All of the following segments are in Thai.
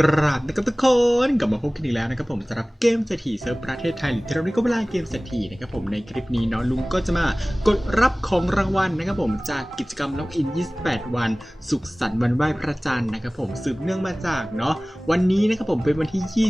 กราบนะครับทุกคนกลับมาพบกันอีกแล้วนะครับผมสำหรับเกมเศรษฐีเซิร์ฟประเทศไทยหรือที่เราเรียกว่าเวลาเกมเศรษฐีนะครับผมในคลิปนี้เนาะลุงก็จะมากดรับของรางวัลนะครับผมจากกิจกรรมล็อกอิน 28 วัน สุขสันต์วันไหว้พระจันทร์นะครับผมสืบเนื่องมาจากเนาะวันนี้นะครับผมเป็นวันที่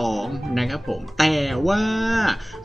22 นะครับผมแต่ว่า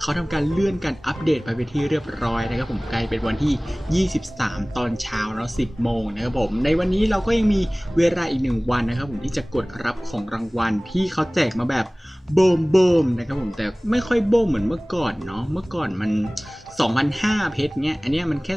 เขาทำการเลื่อนการอัปเดตไปเป็นที่เรียบร้อยนะครับผมกลายเป็นวันที่ 23 ตอนเช้าเนาะ10 โมงนะครับผมในวันนี้เราก็ยังมีเวลาอีกหนึ่งวันนะครับผมที่จะกดรับของรางวัลที่เขาแจกมาแบบโบมโบมนะครับผมแต่ไม่ค่อยโบมเหมือนเมื่อก่อนเนาะเมื่อก่อนมัน 2,500 เพชรเนี้ยอันเนี้ยมันแค่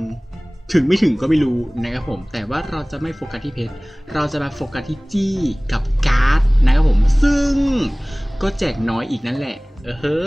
2,000 ถึงไม่ถึงก็ไม่รู้นะครับผมแต่ว่าเราจะไม่โฟกัสที่เพชรเราจะมาโฟกัสที่จี้กับการ์ดนะครับผมซึ่งก็แจกน้อยอีกนั่นแหละเออเฮ้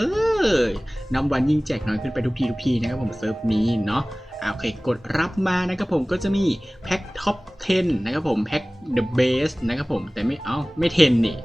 ยนับวันยิ่งแจกน้อยขึ้นไปทุกทีทุกทีนะครับผมเซิร์ฟนี้เนาะ โอเคกดรับมานะครับผมก็จะมีแพ็คท็อป 10 นะครับผมแพ็ค The Base นะครับผมแต่ไม่เอ้าไม่ 10 นี่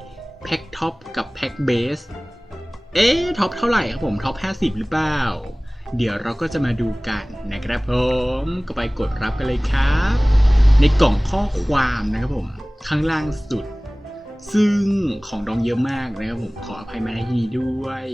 แพ็คท็อปกับแพ็คเบสเอ๊ท็อปเท่าไหร่ครับผมท็อป 50 หรือเปล่า เดี๋ยวเราก็จะมาดูกันนะครับผมก็ไปกดรับกันเลยครับ ในกล่องข้อความนะครับผมข้างล่างสุด ซึ่งของดองเยอะมากนะครับผมขออภัยมาในที่นี้ด้วย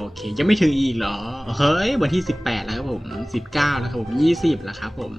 โอเค ยังไม่ถึงอีกเหรอ เฮ้ย วันที่ 18 แล้วครับผม 19 แล้วครับผม 20 แล้วครับผม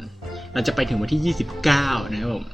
เราจะไปถึงวันที่ 29 นะครับผม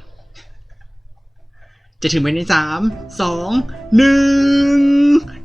จะถึงภายในสามสองหนึ่ง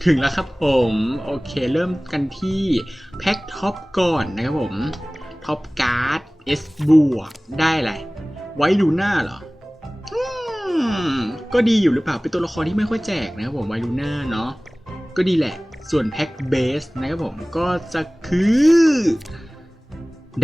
ถึงแล้วครับผม โอเค เริ่มกันที่แพ็คท็อปก่อนนะครับผม ท็อปการ์ด S บวก ได้อะไร ไว้ลูน่าเหรอก็ดีอยู่หรือเปล่า เป็นตัวละครที่ไม่ค่อยแจกนะครับผมไวลูน่าเนาะ ก็ดีแหละ ส่วนแพ็คเบสนะครับผมก็จะคือ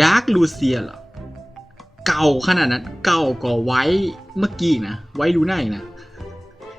ดาร์ l ลูเซียเหรอ เก่าขนาดนั้น เก่ากว่าไว้เมื่อกี้นะ ไว้ลูน่าอีกนะ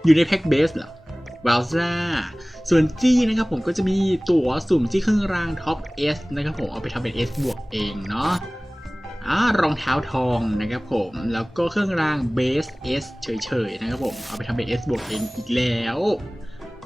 อยู่ในแพ็คเบสเหรอวาลซ่าส่วนจี้นะครับผมก็จะมีตั๋วสุ่มจี้เครื่องรางท็อป S นะครับผมเอาไปทำเป็น S บวกเองเนาะรองเท้าทองนะครับผมแล้วก็เครื่องรางเบส S เฉยๆนะครับผมเอาไปทำเป็น S บวกเองอีกแล้ว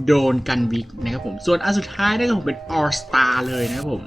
โดนกันวิกนะครับผม ส่วนอันสุดท้ายนะครับผมเป็น All Star เลยนะครับผม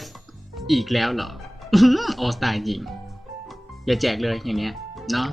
S อีกแล้วเหรอ All Star จริง อย่าแจกเลยอย่างเงี้ยเนาะ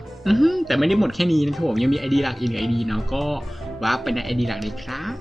แต่ไม่ได้หมดแค่นี้นะครับผมยังมี ID หลักอีกหนึ่ง ID เนาะก็วาร์ปไปใน ID หลักเลยครับ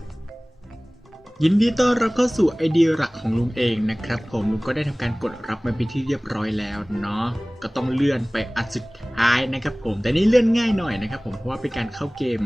ยินดีต้อนรับเข้าสู่ไอเดียหลักของลุงเองนะครับผมลุงก็ได้ทำการกดรับมาเป็นที่เรียบร้อยแล้วเนาะก็ต้องเลื่อนไปอันสุดท้ายนะครับผมแต่นี่เลื่อนง่ายหน่อยนะครับผมเพราะว่าเป็นการเข้าเกม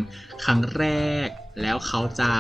ครั้งแรก แล้วเขาจะ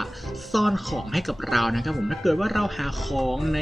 ซ่อนของให้กับเรานะครับผมถ้าเกิดว่าเราหาของใน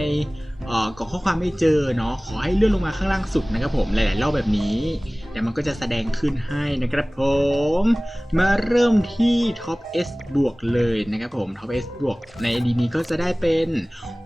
กล่องข้อความไม่เจอเนาะขอให้เลื่อนลงมาข้างล่างสุดนะครับผมหลายๆรอบแบบนี้เดี๋ยวมันก็จะแสดงขึ้นให้นะครับผม มาเริ่มที่ท็อป S บวกเลยนะครับผมท็อป S บวกในดีนี้ก็จะได้เป็น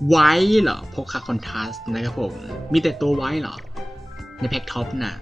ไวท์เหรอพกคาคอนทัสนะครับผม มีแต่ตัวไวท์เหรอ ในแพ็คท็อปน่ะ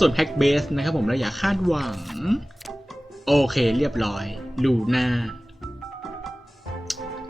ส่วนแพ็คเบสนะครับผมเราอย่าคาดหวัง โอเคเรียบร้อยลูน่า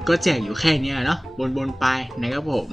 ก็แจกอยู่แค่นี้เนาะบนบนไปนะครับผม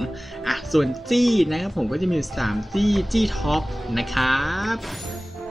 อะ ส่วนจี้นะครับผมก็จะมี3จี้จี้ท็อปนะครับ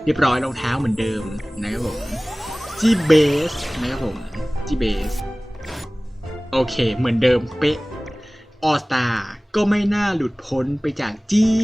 เรียบร้อยรองเท้าเหมือนเดิมนะครับผม จี้เบสนะครับผม จี้เบส โอเค เหมือนเดิมเป๊ะ ออสตาก็ไม่น่าหลุดพ้นไปจากจี้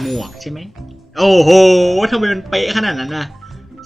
หมวกใช่ไหม โอ้โหทำไมมันเป๊ะขนาดนั้นนะ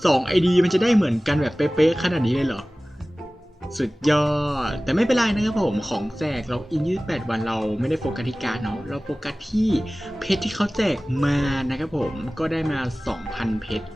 สองไอดีมันจะได้เหมือนกันแบบเป๊ะๆขนาดนี้เลยเหรอ สุดยอด แต่ไม่เป็นไรนะครับผมของแจกเราอิน 28 วันเราไม่ได้โฟกัสที่การเนาะเราโฟกัสที่เพชรที่เขาแจกมานะครับผมก็ได้มา 2,000 เพชร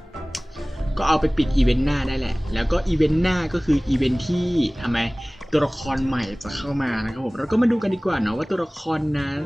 ก็เอาไปปิดอีเวนต์หน้าได้แหละ แล้วก็อีเวนต์หน้าก็คืออีเวนต์ที่ทำไมตัวละครใหม่จะเข้ามานะครับผมเราก็มาดูกันดีกว่าเนาะว่าตัวละครนั้น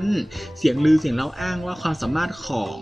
เสียงลือเสียงเล่าอ้างว่าความสามารถของ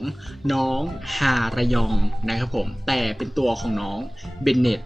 น้องฮาระยองนะครับผม แต่เป็นตัวของน้องเบนเน็ต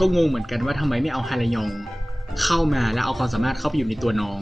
ก็งงเหมือนกันว่าทำไมไม่เอาฮาระยองเข้ามาแล้วเอาความสามารถเข้าไปอยู่ในตัวน้อง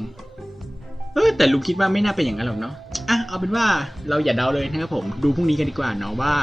เออแต่ลุงคิดว่าไม่น่าเป็นอย่างนั้นหรอกเนาะอะเอาเป็นว่าเราอย่าเดาเลยนะครับผมดูพรุ่งนี้กันดีกว่าเนาะว่า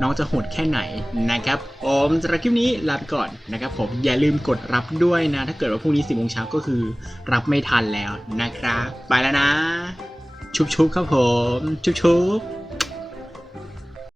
น้องจะโหดแค่ไหนนะครับผมสำหรับคลิปนี้ลาไปก่อนนะครับผมอย่าลืมกดรับด้วยนะ ถ้าเกิดว่าพรุ่งนี้สิบโมงเช้าก็คือรับไม่ทันแล้วนะครับ ไปแล้วนะ ชุบๆครับผม ชุบๆ